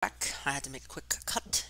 back. I had to make a quick cut.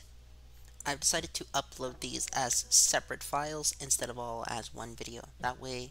I've decided to upload these as separate files instead of all as one video. That way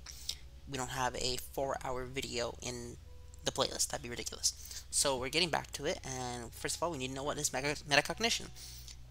we don't have a four hour video in the playlist. That'd be ridiculous. So we're getting back to it and first of all we need to know what is metacognition.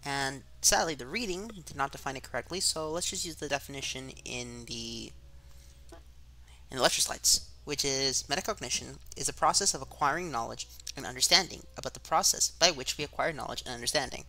And sadly the reading did not define it correctly so let's just use the definition in the in the lecture slides which is metacognition is a process of acquiring knowledge and understanding about the process by which we acquire knowledge and understanding.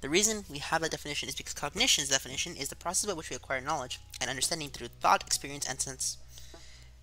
The reason we have that definition is because cognition's definition is the process by which we acquire knowledge and understanding through thought, experience, and sense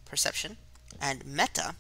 perception. And meta,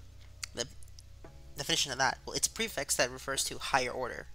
the definition of that, well, it's a prefix that refers to higher order.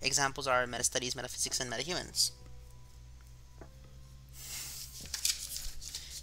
Examples are meta studies, metaphysics, and metahumans.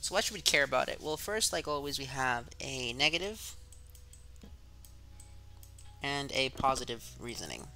So why should we care about it? Well, first, like always, we have a negative and a positive reasoning.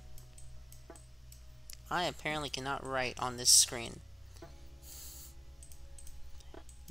I apparently cannot write on this screen.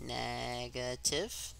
Negative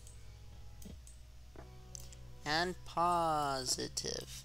and positive.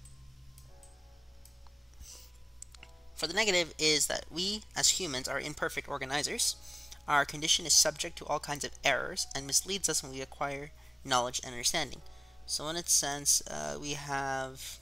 For the negative is that we, as humans, are imperfect organizers. Our cognition is subject to all kinds of errors and misleads us when we acquire knowledge and understanding. So in its sense, uh, we have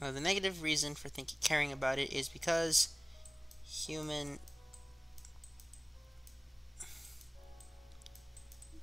the negative reason for thinking caring about it is because human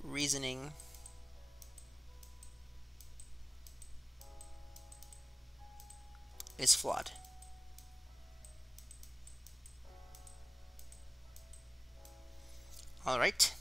reasoning is flawed. Alright.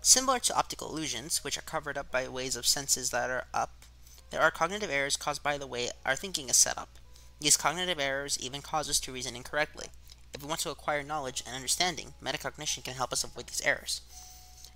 Similar to optical illusions, which are covered up by ways of senses that are up, there are cognitive errors caused by the way our thinking is set up. These cognitive errors even cause us to reason incorrectly. If we want to acquire knowledge and understanding, metacognition can help us avoid these errors.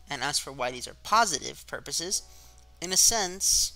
And as for why these are positive purposes, in a sense,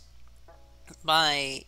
by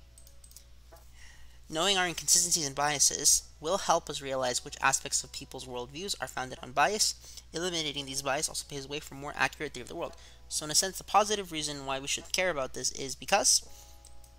Knowing our inconsistencies and biases will help us realize which aspects of people's worldviews are founded on bias. Eliminating these biases also paves way for more accurate theory of the world. So in a sense, the positive reason why we should care about this is because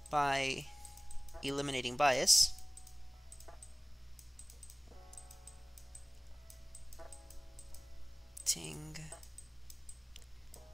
by eliminating bias,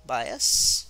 bias,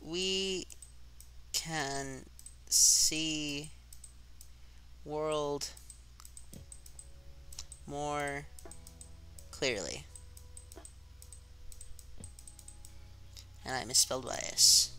we can see world more clearly. And I misspelled bias.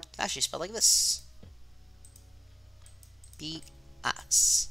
It's actually spelled like this. B-S.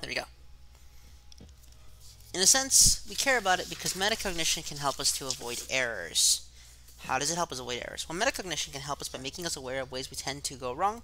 There we go. In a sense, we care about it because metacognition can help us to avoid errors. How does it help us avoid errors? Well, metacognition can help us by making us aware of ways we tend to go wrong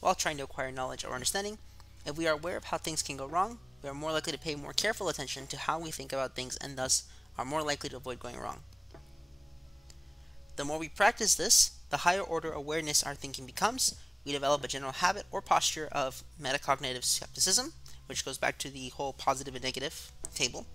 while trying to acquire knowledge or understanding. If we are aware of how things can go wrong, we are more likely to pay more careful attention to how we think about things and thus are more likely to avoid going wrong. The more we practice this, the higher order awareness our thinking becomes. We develop a general habit or posture of metacognitive skepticism, which goes back to the whole positive and negative table.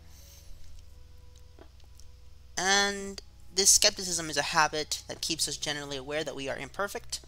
And this skepticism is a habit that keeps us generally aware that we are imperfect,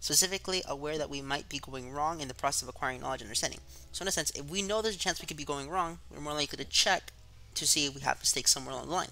specifically aware that we might be going wrong in the process of acquiring knowledge and understanding. So in a sense, if we know there's a chance we could be going wrong, we're more likely to check to see if we have mistakes somewhere along the line.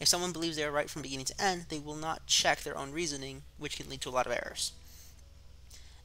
If someone believes they are right from beginning to end, they will not check their own reasoning, which can lead to a lot of errors.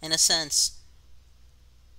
In a sense,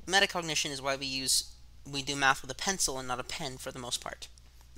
metacognition is why we use we do math with a pencil and not a pen for the most part.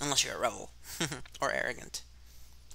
Unless you're a rebel or arrogant.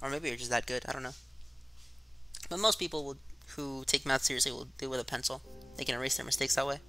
Or maybe you're just that good. I don't know. But most people will, who take math seriously will do it with a pencil. They can erase their mistakes that way.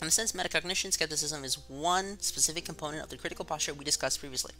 In a sense, metacognition skepticism is one specific component of the critical posture we discussed previously.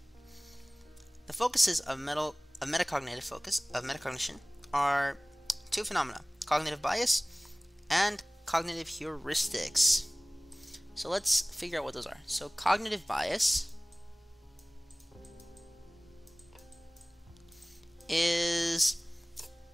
The focuses of, metal, of metacognitive focus of metacognition are two phenomena: cognitive bias and cognitive heuristics. So let's figure out what those are. So cognitive bias is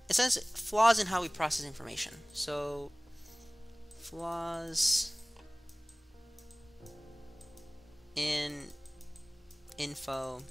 it says flaws in how we process information. So flaws in info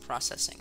processing.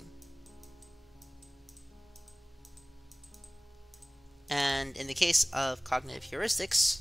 And in the case of cognitive heuristics,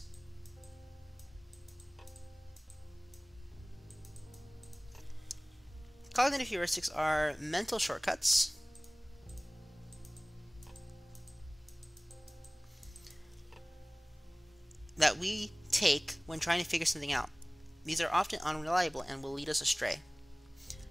cognitive heuristics are mental shortcuts that we take when trying to figure something out. These are often unreliable and will lead us astray.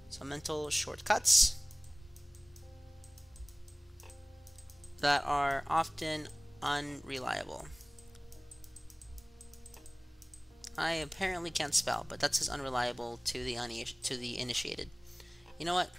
So mental shortcuts that are often unreliable. I apparently can't spell, but that's as unreliable to the to the initiated. You know what?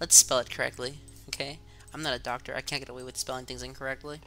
Let's spell it correctly, okay? I'm not a doctor. I can't get away with spelling things incorrectly.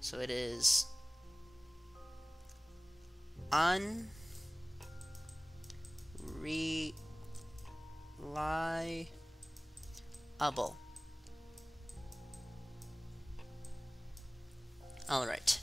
So it is unreliable. Alright.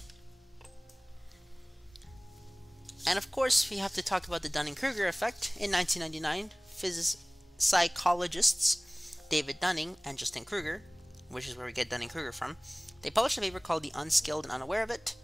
And of course, we have to talk about the Dunning-Kruger effect. In 1999, phys psychologists David Dunning and Justin Kruger, which is where we get Dunning-Kruger from, they published a paper called The Unskilled and Unaware of It,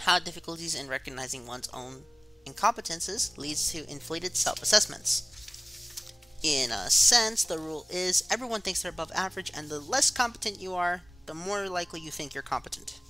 how difficulties in recognizing one's own incompetences leads to inflated self-assessments. In a sense, the rule is everyone thinks they're above average, and the less competent you are, the more likely you think you're competent.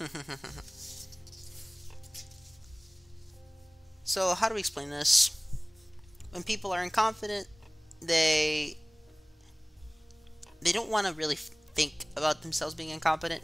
so, how do we explain this? When people are incompetent, they they don't want to really think about themselves being incompetent.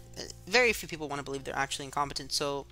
Very few people want to believe they're actually incompetent, so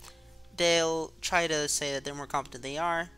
they'll try to say that they're more competent than they are.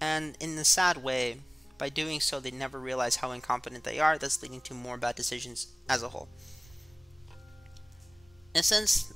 And in the sad way, by doing so, they never realize how incompetent they are, thus leading to more bad decisions as a whole. In a sense,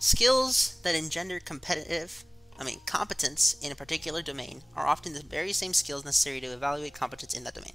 skills that engender competitive, I mean, competence in a particular domain are often the very same skills necessary to evaluate competence in that domain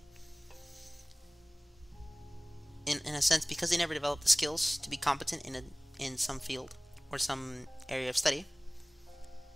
in, in a sense, because they never developed the skills to be competent in a, in some field or some area of study,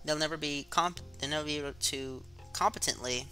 they'll never be comp they'll never be able to competently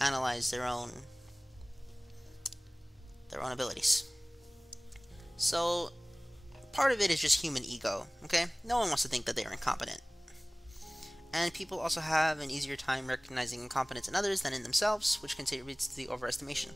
analyze their own their own abilities. So part of it is just human ego, okay? No one wants to think that they are incompetent. And people also have an easier time recognizing incompetence in others than in themselves, which contributes to the overestimation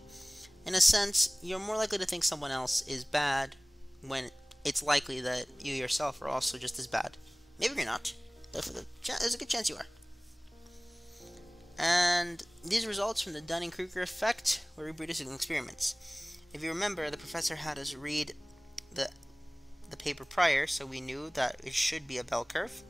in a sense, you're more likely to think someone else is bad when it's likely that you yourself are also just as bad. Maybe you're not, but there's a good chance you are. And these results from the Dunning-Kruger effect were reproduced in experiments. If you remember, the professor had us read the the paper prior, so we knew that it should be a bell curve.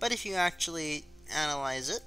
But if you actually analyze it,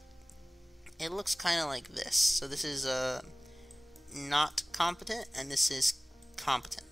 it looks kind of like this. So this is a not competent, and this is competent.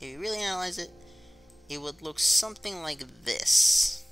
If you really analyze it, it would look something like this.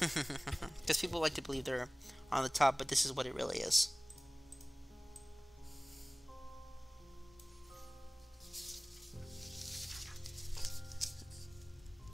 Because people like to believe they're on the top, but this is what it really is.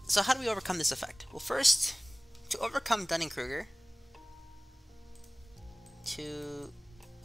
So how do we overcome this effect? Well, first, to overcome Dunning-Kruger, to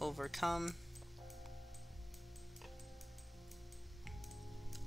overcome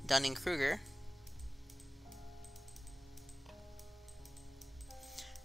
Dunning-Kruger,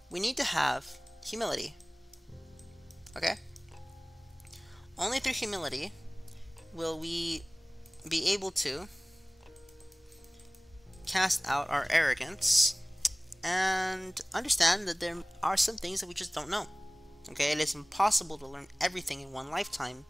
we need to have humility. Okay? Only through humility will we be able to cast out our arrogance and understand that there are some things that we just don't know. Okay, it is impossible to learn everything in one lifetime,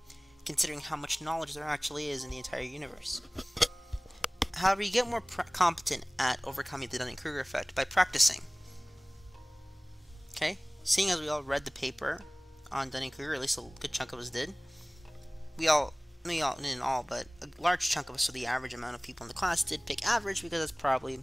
considering how much knowledge there actually is in the entire universe. However, you get more competent at overcoming the Dunning-Kruger effect by practicing. Okay? Seeing as we all read the paper on Dunning-Kruger, at least a good chunk of us did, we all, we all, didn't all, but a large chunk of us, so the average amount of people in the class did pick average because that's probably,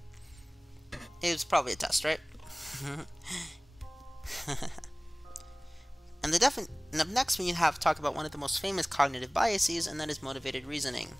it was probably a test, right? and the defi- and up next we have to talk about one of the most famous cognitive biases, and that is motivated reasoning.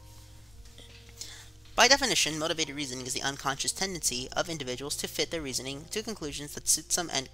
By definition, motivated reasoning is the unconscious tendency of individuals to fit their reasoning to conclusions that suit some end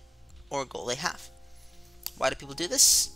or goal they have. Why do people do this?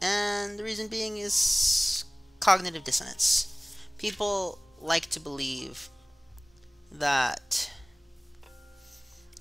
And the reason being is cognitive dissonance. People like to believe that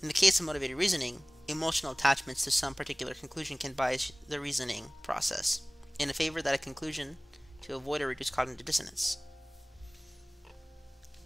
in the case of motivated reasoning, emotional attachments to some particular conclusion can bias the reasoning process in a favor that a conclusion to avoid or reduce cognitive dissonance.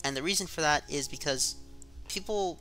And the reason for that is because people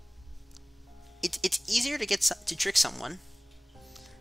it, it's easier to get to trick someone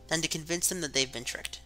than to convince them that they've been tricked.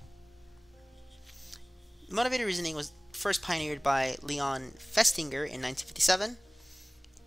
Motivated reasoning was first pioneered by Leon Festinger in 1957.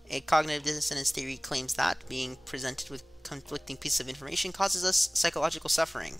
A cognitive dissonance theory claims that being presented with conflicting pieces of information causes us psychological suffering.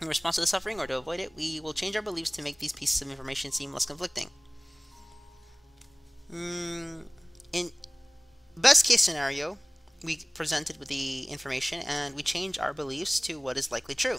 In response to the suffering or to avoid it, we will change our beliefs to make these pieces of information seem less conflicting. Mm, in best case scenario, we presented with the information and we change our beliefs to what is likely true.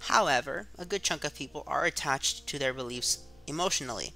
However, a good chunk of people are attached to their beliefs emotionally.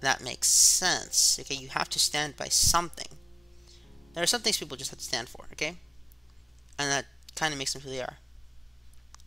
That makes sense. Okay, you have to stand by something. There are some things people just have to stand for, okay? And that kind of makes them who they are.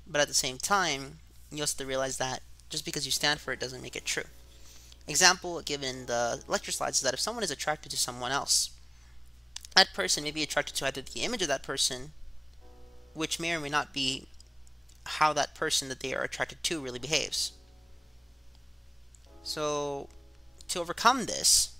But at the same time, you also have to realize that just because you stand for it doesn't make it true. Example given the lecture slides is that if someone is attracted to someone else, that person may be attracted to either the image of that person, which may or may not be how that person that they are attracted to really behaves. So, to overcome this,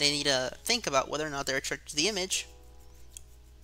they need to think about whether or not they're attracted to the image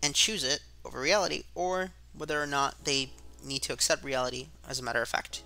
and choose it over reality, or whether or not they need to accept reality as a matter of fact.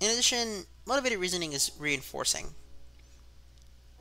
In addition, motivated reasoning is reinforcing.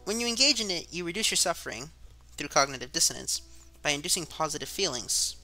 When you engage in it, you reduce your suffering through cognitive dissonance by inducing positive feelings.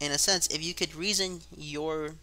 In a sense, if you could reason your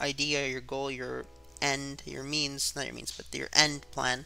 idea, your goal, your end, your means, not your means, but your end plan,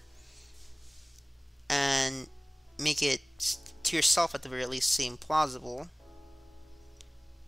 and make it to yourself at the very least seem plausible,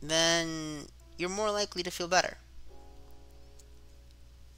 then you're more likely to feel better.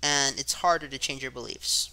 And it's harder to change your beliefs.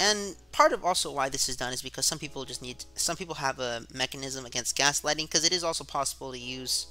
And part of also why this is done is because some people just need, some people have a mechanism against gaslighting because it is also possible to use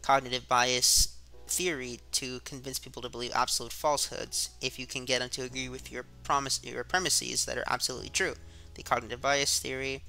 cognitive bias theory to convince people to believe absolute falsehoods if you can get them to agree with your promise, your premises that are absolutely true. The cognitive bias theory,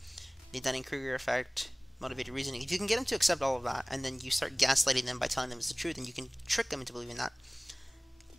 the Dunning-Kruger effect, motivated reasoning. If you can get them to accept all of that, and then you start gaslighting them by telling them it's the truth, and you can trick them into believing that,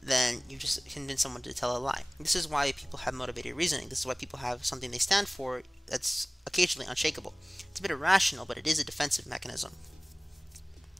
then you just convince someone to tell a lie. This is why people have motivated reasoning. This is why people have something they stand for that's occasionally unshakable. It's a bit irrational, but it is a defensive mechanism.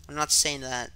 I'm not saying that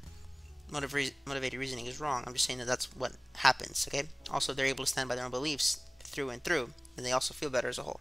motivated reasoning is wrong. I'm just saying that that's what happens, okay? Also, they're able to stand by their own beliefs through and through, and they also feel better as a whole.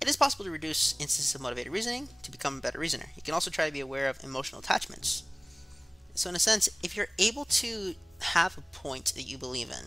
It is possible to reduce instances of motivated reasoning to become a better reasoner. You can also try to be aware of emotional attachments. So in a sense, if you're able to have a point that you believe in,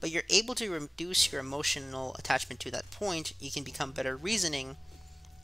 but you're able to reduce your emotional attachment to that point, you can become better reasoning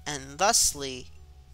and thusly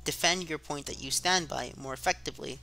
defend your point that you stand by more effectively,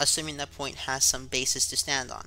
assuming that point has some basis to stand on.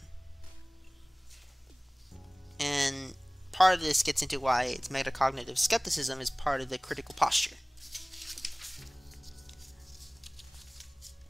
And part of this gets into why it's metacognitive skepticism is part of the critical posture.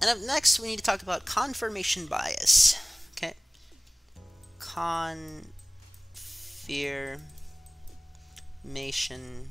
And up next, we need to talk about confirmation bias. Okay. Confirmation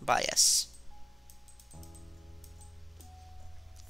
bias.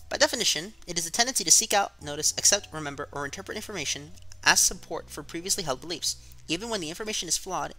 By definition, it is a tendency to seek out, notice, accept, remember, or interpret information as support for previously held beliefs, even when the information is flawed,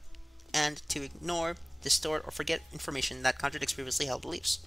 and to ignore, distort, or forget information that contradicts previously held beliefs.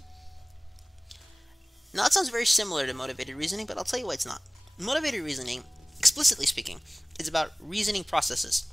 Now that sounds very similar to motivated reasoning, but I'll tell you why it's not. Motivated reasoning, explicitly speaking, is about reasoning processes.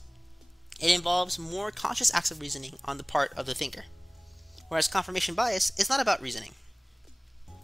It involves more conscious acts of reasoning on the part of the thinker. Whereas confirmation bias is not about reasoning.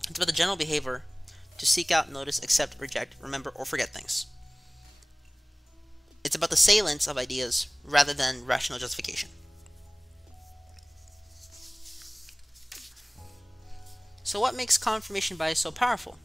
It's about the general behavior to seek out, notice, accept, reject, remember, or forget things. It's about the salience of ideas rather than rational justification. So what makes confirmation bias so powerful?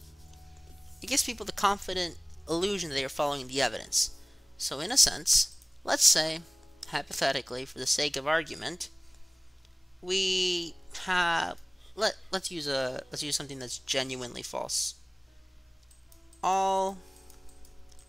It gives people the confident illusion that they are following the evidence. So in a sense, let's say, hypothetically, for the sake of argument, we have let let's use a let's use something that's genuinely false. All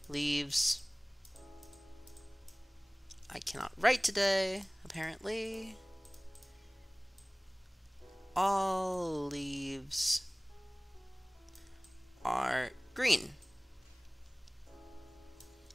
leaves I cannot write today, apparently. All leaves are green.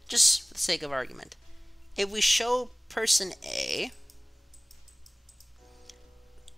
Just for the sake of argument. If we show person A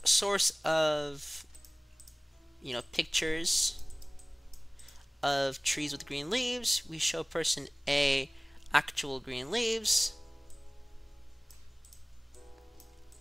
source of you know pictures of trees with green leaves, we show person A actual green leaves.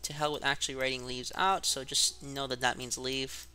To hell with actually writing leaves out, so just know that that means leave.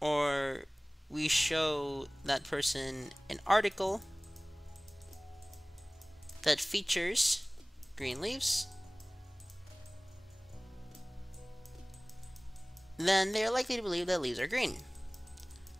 Or we show that person an article that features green leaves. Then they are likely to believe that leaves are green.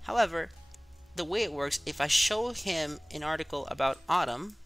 However, the way it works, if I show him an article about autumn,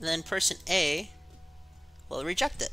then person A will reject it.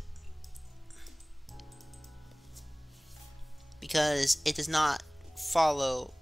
Because it does not follow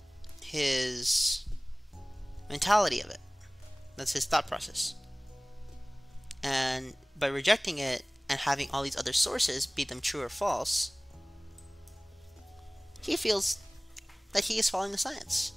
his mentality of it. That's his thought process. And by rejecting it and having all these other sources, be them true or false, he feels that he is following the science.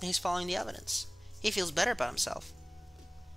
He's following the evidence. He feels better about himself.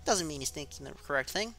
Doesn't mean he's thinking the correct thing.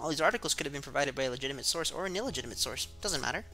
All these articles could have been provided by a legitimate source or an illegitimate source. Doesn't matter.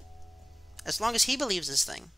As long as he believes this thing,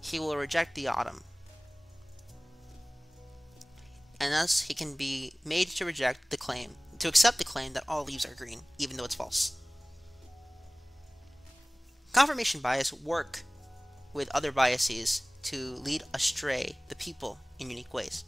he will reject the autumn. And thus, he can be made to reject the claim, to accept the claim that all leaves are green, even though it's false. Confirmation bias work with other biases to lead astray the people in unique ways.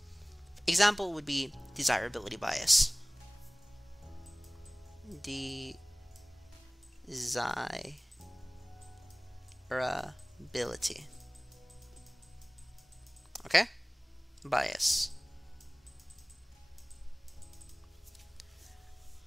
Example would be desirability bias. Desirability. Okay? Bias.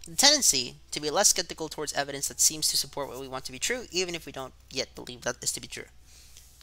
The tendency to be less skeptical towards evidence that seems to support what we want to be true, even if we don't yet believe that is to be true.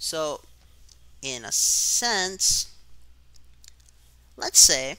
So, in a sense, let's say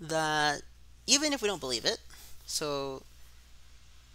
that even if we don't believe it, so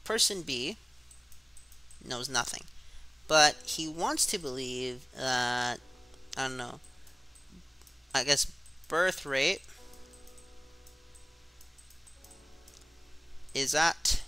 person B knows nothing, but he wants to believe that, I don't know, I guess birth rate is at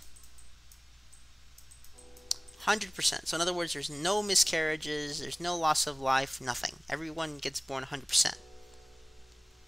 100%. So in other words, there's no miscarriages, there's no loss of life, nothing. Everyone gets born 100%.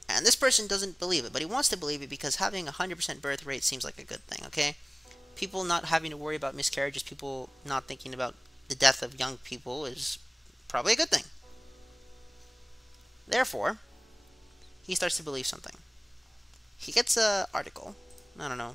And this person doesn't believe it, but he wants to believe it because having a 100% birth rate seems like a good thing, okay? People not having to worry about miscarriages, people not thinking about the death of young people is probably a good thing. Therefore, he starts to believe something. He gets a article. I don't know.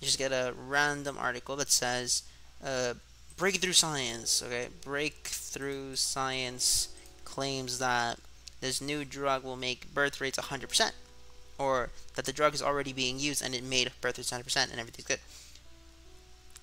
You just get a random article that says uh, breakthrough science. Okay, breakthrough science claims that this new drug will make birth rates 100%, or that the drug is already being used and it made birth rates 100% and everything's good.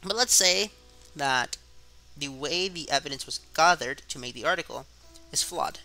But let's say that the way the evidence was gathered to make the article is flawed.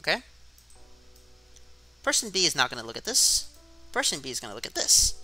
Okay? Person B is not going to look at this. Person B is going to look at this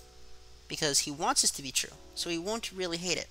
because he wants this to be true, so he won't really hate it.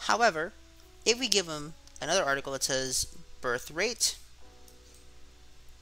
However, if we give him another article that says birth rate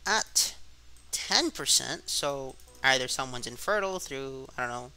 at 10%, so either someone's infertile through, I don't know,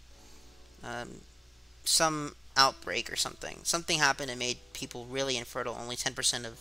um, some outbreak or something. Something happened and made people really infertile. Only 10% of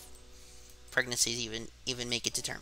pregnancies even even make it to term.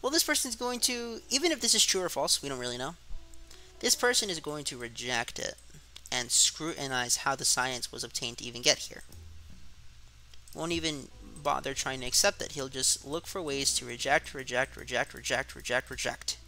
Well, this person's going to, even if this is true or false, we don't really know. This person is going to reject it and scrutinize how the science was obtained to even get here. Won't even bother trying to accept it. He'll just look for ways to reject, reject, reject, reject, reject, reject.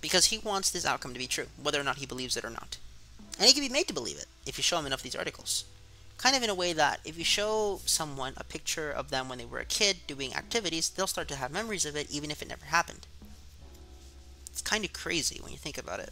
Because he wants this outcome to be true, whether or not he believes it or not. And he can be made to believe it if you show him enough of these articles. Kind of in a way that if you show someone a picture of them when they were a kid doing activities, they'll start to have memories of it even if it never happened. Kind of crazy when you think about it.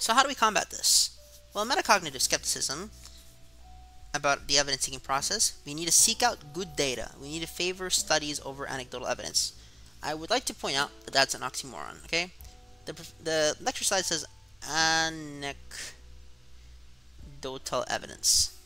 So how do we combat this? Well, metacognitive skepticism about the evidence seeking process, we need to seek out good data. We need to favor studies over anecdotal evidence. I would like to point out that that's an oxymoron, okay? The, the lecture slide says anecdotal evidence.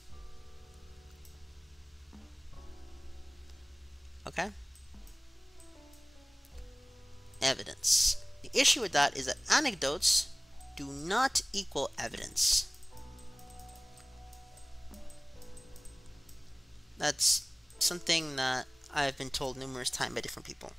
Okay? Evidence. The issue with that is that anecdotes do not equal evidence. That's something that I've been told numerous times by different people.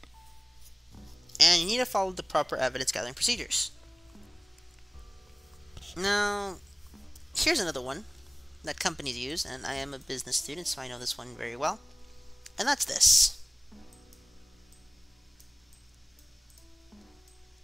And you need to follow the proper evidence gathering procedures. Now, here's another one that companies use, and I am a business student, so I know this one very well. And that's this.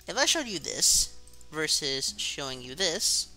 If I showed you this versus showing you this,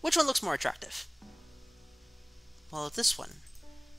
which one looks more attractive? Well, this one.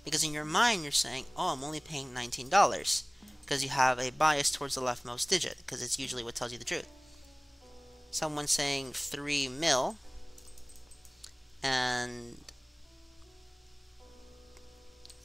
Because in your mind, you're saying, oh, I'm only paying $19 because you have a bias towards the leftmost digit because it's usually what tells you the truth. Someone saying 3 mil and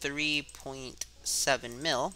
3.7 mil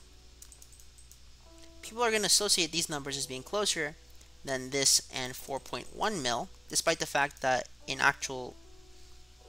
people are going to associate these numbers as being closer than this and 4.1 mil, despite the fact that in actual,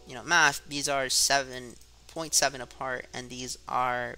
you know, math, these are 7.7 apart and these are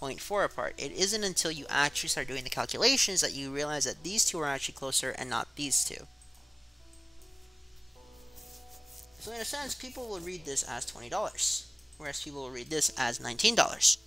0.4 apart. It isn't until you actually start doing the calculations that you realize that these two are actually closer and not these two. So in a sense, people will read this as $20, whereas people will read this as $19.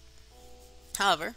However,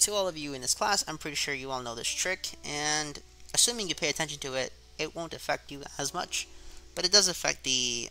to all of you in this class, I'm pretty sure you all know this trick, and assuming you pay attention to it, it won't affect you as much, but it does affect the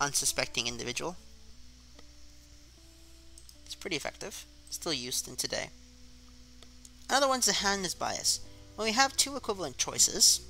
unsuspecting individual. It's pretty effective, still used in today. Another one's the handedness bias. When we have two equivalent choices,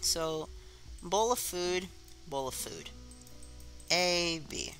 so bowl of food, bowl of food, A, B.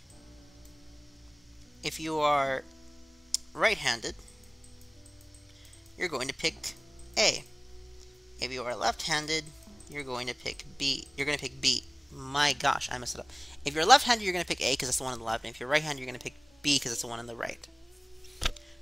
If you are right-handed, you're going to pick A. If you are left-handed, you're going to pick B. You're going to pick B. My gosh, I messed it up. If you're left-handed, you're going to pick A because that's the one on the left. And if you're right-handed, you're going to pick B because it's the one on the right.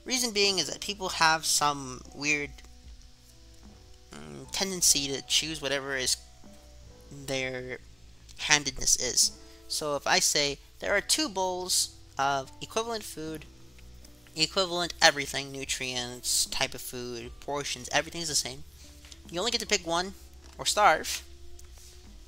Reason being is that people have some weird um, tendency to choose whatever is their handedness is. So if I say there are two bowls of equivalent food equivalent everything, nutrients, type of food, portions, everything's the same. You only get to pick one, or starve.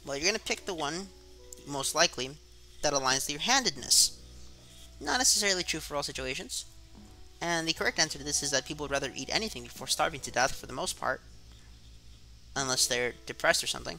Well, you're going to pick the one, most likely, that aligns to your handedness. Not necessarily true for all situations. And the correct answer to this is that people would rather eat anything before starving to death for the most part. Unless they're depressed or something.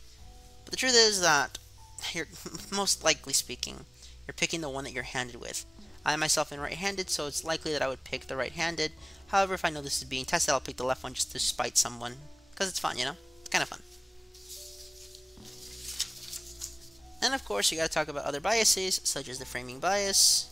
But the truth is that, you're most likely speaking, you're picking the one that you're handed with. I myself am right-handed, so it's likely that I would pick the right-handed. However, if I know this is being tested, I'll pick the left one just to spite someone. Because it's fun, you know? It's kind of fun. And of course, you gotta talk about other biases, such as the framing bias.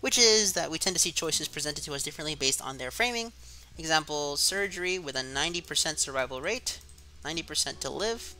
Which is that we tend to see choices presented to us differently based on their framing. Example, surgery with a 90% survival rate, 90% to live,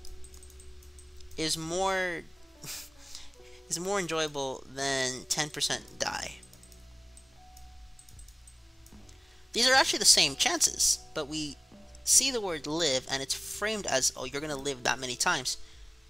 is more is more enjoyable than 10% die. These are actually the same chances, but we see the word live and it's framed as, oh, you're going to live that many times.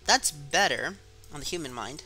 That's better on the human mind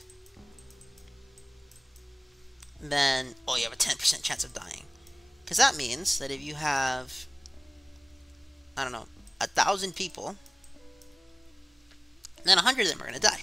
than, oh, you have a 10% chance of dying. Because that means that if you have, I don't know, a thousand people and then 100 of them are going to die.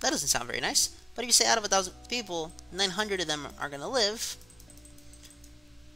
That doesn't sound very nice. But if you say out of 1,000 people, 900 of them are going to live,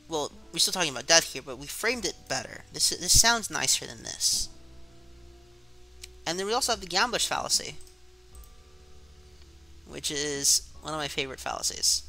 well, we're still talking about death here, but we framed it better. This, this sounds nicer than this. And then we also have the gambler's fallacy, which is one of my favorite fallacies.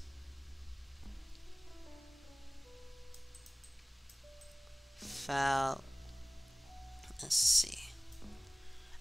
Fal... Let's see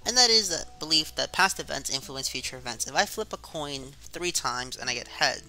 and that is the belief that past events influence future events. If I flip a coin three times and I get head,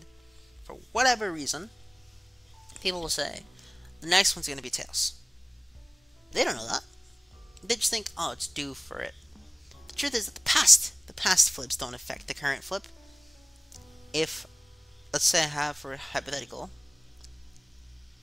for whatever reason, people will say, the next one's going to be tails. They don't know that. They just think, oh, it's due for it. The truth is that the past, the past flips don't affect the current flip. If, let's say I have, for a hypothetical,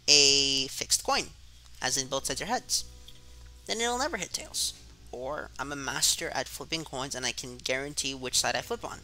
a fixed coin, as in both sides are heads, then it'll never hit tails. Or I'm a master at flipping coins and I can guarantee which side I flip on.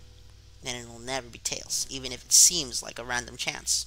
Then it'll never be tails, even if it seems like a random chance.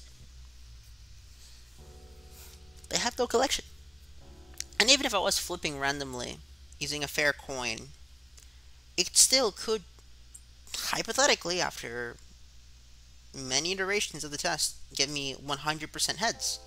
They have no collection. And even if I was flipping randomly using a fair coin, it still could, hypothetically, after many iterations of the test, give me 100% heads.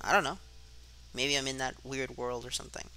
I don't know. Maybe I'm in that weird world or something.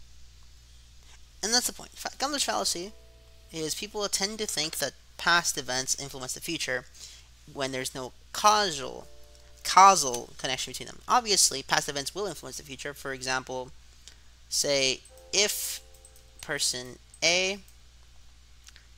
And that's the point. Gambler's fallacy is people tend to think that past events influence the future when there's no causal causal connection between them. Obviously, past events will influence the future. For example, say if person A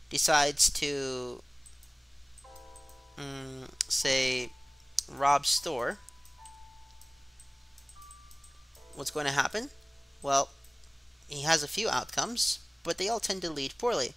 decides to um, say rob store what's going to happen well he has a few outcomes but they all tend to lead poorly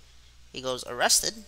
he goes arrested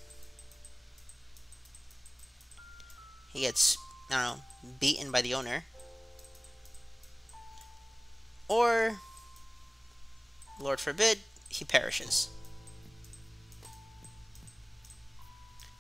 he gets I don't know beaten by the owner or Lord forbid, he perishes.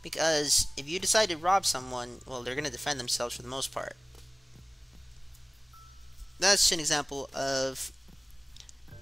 Because if you decide to rob someone, well, they're going to defend themselves for the most part. That's an example of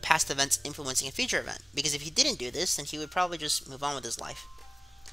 past events influencing a future event. Because if he didn't do this, then he would probably just move on with his life.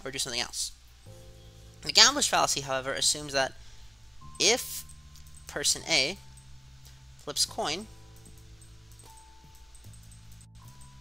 Or do something else. The gambler's fallacy, however, assumes that if person A flips coin,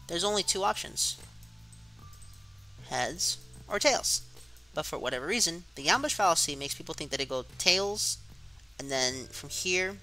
there's only two options heads or tails. But for whatever reason, the gambler's fallacy makes people think that it goes tails, and then from here,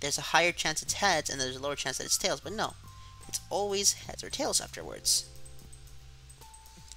there's a higher chance it's heads, and there's a lower chance that it's tails. But no, it's always heads or tails afterwards.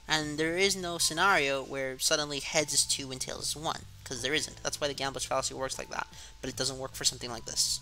And there is no scenario where suddenly heads is 2 and tails is 1, because there isn't. That's why the gambler's fallacy works like that, but it doesn't work for something like this.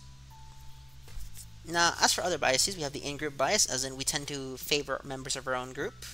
Now, as for other biases, we have the in-group bias, as in we tend to favor members of our own group.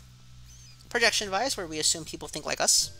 Projection bias, where we assume people think like us.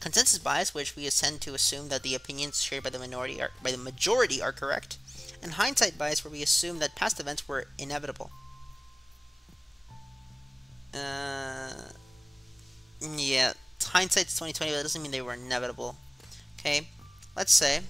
Consensus bias, which we tend to assume that the opinions shared by the minority are, by the majority are correct. And hindsight bias, where we assume that past events were inevitable. Uh, yeah, hindsight's 2020, but that doesn't mean they were inevitable. Okay, let's say,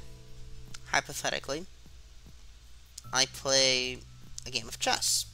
hypothetically, I play a game of chess.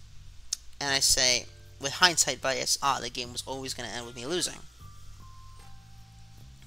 And I say, with hindsight bias, ah, the game was always going to end with me losing.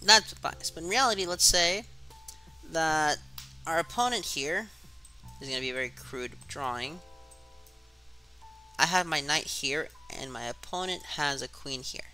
That's bias. But in reality, let's say that our opponent here is going to be a very crude drawing. I have my knight here, and my opponent has a queen here.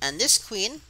And this queen,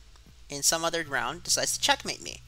in some other round, decides to checkmate me.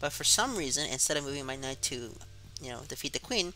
But for some reason, instead of moving my knight to you know, defeat the queen,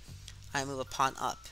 I move a pawn up.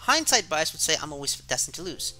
Hindsight bias would say I'm always destined to lose.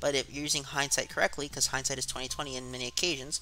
But if you're using hindsight correctly, because hindsight is 2020 in many occasions,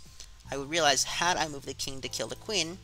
I would realize had I moved the king to kill the queen,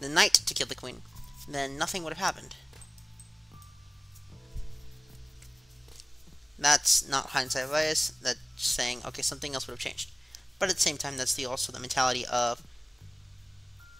the knight to kill the queen, then nothing would have happened. That's not hindsight bias, that's saying, okay, something else would have changed. But at the same time, that's the also the mentality of,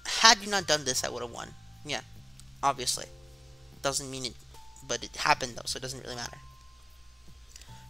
had you not done this, I would have won. Yeah, obviously. Doesn't mean it, but it happened though, so it doesn't really matter.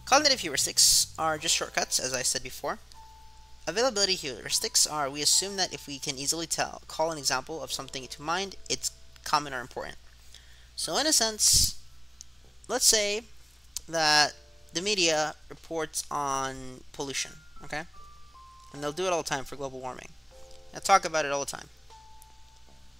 Cognitive heuristics are just shortcuts, as I said before. Availability heuristics are we assume that if we can easily tell, call an example of something to mind, it's common or important. So in a sense, let's say that the media reports on pollution, okay? And they'll do it all the time for global warming. They talk about it all the time.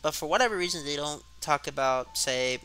But for whatever reason, they don't talk about, say,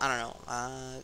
I don't know, uh,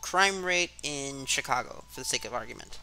crime rate in Chicago, for the sake of argument.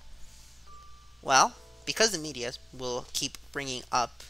Well, because the media will keep bringing up,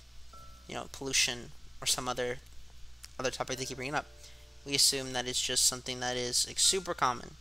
you know, pollution or some other other topic they keep bringing up, we assume that it's just something that is like, super common.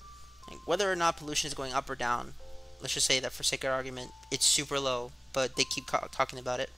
Like, whether or not pollution is going up or down, let's just say that for sake of argument, it's super low, but they keep talking about it.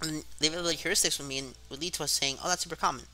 And the availability heuristics would mean would lead to us saying, "Oh, that's super common."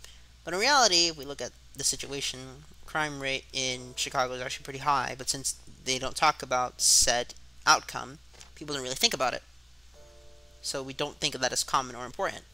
But in reality, if we look at the situation, crime rate in Chicago is actually pretty high, but since they don't talk about said outcome, people don't really think about it. So we don't think of that as common or important.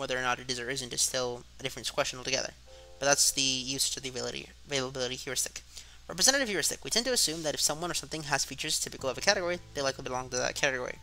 Whether or not it is or isn't is still a different question altogether. But that's the usage of the availability, availability heuristic. Representative heuristic. We tend to assume that if someone or something has features typical of a category, they likely belong to that category.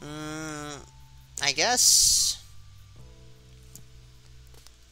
Mm, I guess...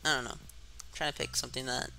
I don't know. I'm trying to pick something that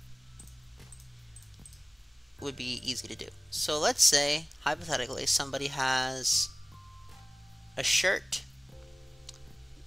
would be easy to do. So let's say, hypothetically, somebody has a shirt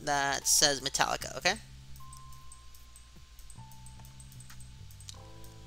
that says Metallica, okay?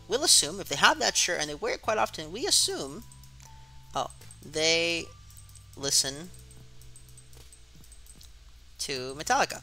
We'll assume if they have that shirt and they wear it quite often, we assume, oh, they listen to Metallica.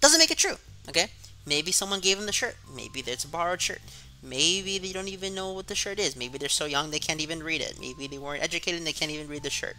Doesn't make it true, okay? Maybe someone gave them the shirt. Maybe it's a borrowed shirt. Maybe they don't even know what the shirt is. Maybe they're so young they can't even read it. Maybe they weren't educated and they can't even read the shirt.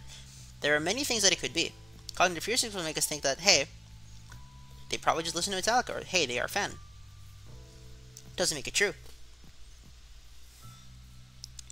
There are many things that it could be. Cognitive heuristics will make us think that, hey, they probably just listen to Metallica, or hey, they are a fan. Doesn't make it true.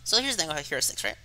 So here's the thing about heuristics, right?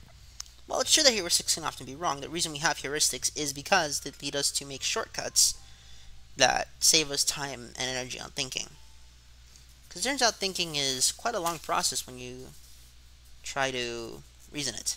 Well, it's true that heuristics can often be wrong. The reason we have heuristics is because they lead us to make shortcuts that save us time and energy on thinking. Because it turns out thinking is quite a long process when you try to reason it.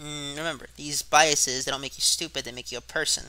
Mm, remember, these biases, they don't make you stupid, they make you a person.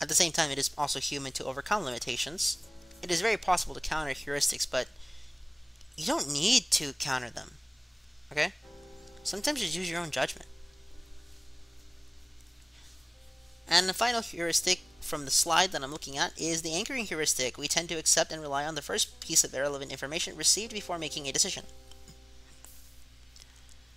At the same time, it is also human to overcome limitations. It is very possible to counter heuristics, but you don't need to counter them. Okay? Sometimes just use your own judgment. And the final heuristic from the slide that I'm looking at is the anchoring heuristic. We tend to accept and rely on the first piece of irrelevant information received before making a decision.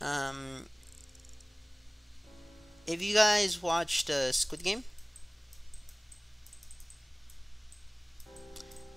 Um, if you guys watched uh, Squid Game,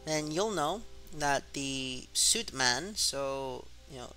then you'll know that the suit man, so, you know,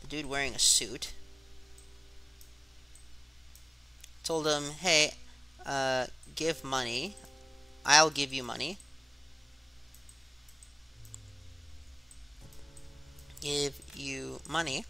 the dude wearing a suit, told him, hey, uh, give money. I'll give you money. Give you money.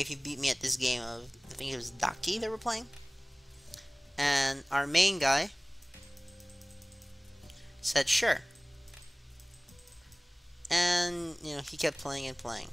If you beat me at this game of, I think it was Daki that we're playing. And our main guy said, sure. And, you know, he kept playing and playing.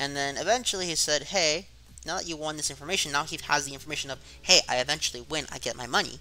And then eventually he said, hey, now that you won this information, now he has the information of, hey, I eventually win, I get my money.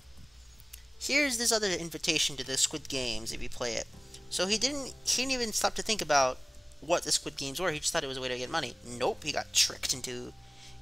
Here's this other invitation to the Squid Games if you play it. So he didn't he didn't even stop to think about what the Squid Games were. He just thought it was a way to get money. Nope, he got tricked into,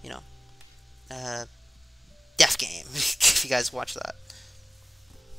you know, uh, Death Game. if you guys watch that.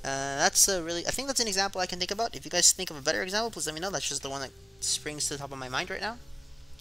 Uh, that's a really, I think that's an example I can think about. If you guys think of a better example, please let me know. That's just the one that springs to the top of my mind right now.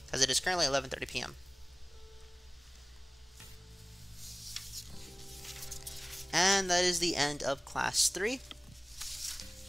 Because it is currently 11.30 p.m. And that is the end of class 3.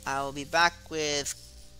I will be back with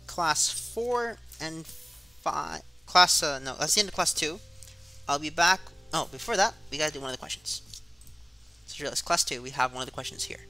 class 4 and 5. Class, uh, no, that's the end of class 2. I'll be back. Oh, before that, we gotta do one of the questions. So, realize, class 2, we have one of the questions here.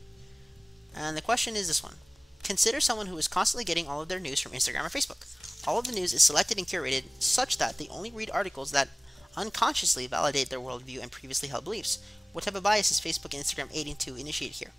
And the question is this one. Consider someone who is constantly getting all of their news from Instagram or Facebook. All of the news is selected and curated such that they only read articles that unconsciously validate their worldview and previously held beliefs. What type of bias is Facebook and Instagram aiding to initiate here?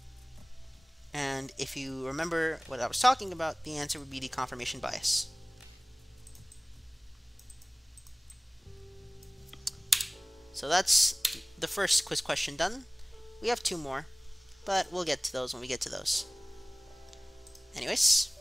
And if you remember what I was talking about, the answer would be the confirmation bias. So that's the first quiz question done. We have two more, but we'll get to those when we get to those. Anyways,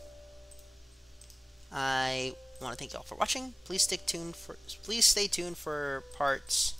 I want to thank you all for watching. Please stick tuned for please stay tuned for parts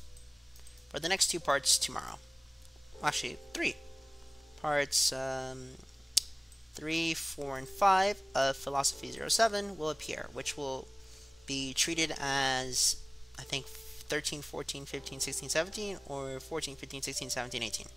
for the next two parts tomorrow. Actually, three parts um, three, four, and five of Philosophy 07 will appear, which will be treated as I think 13, 14, 15, 16, 17, or 14, 15, 16, 17, 18.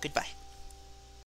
Goodbye.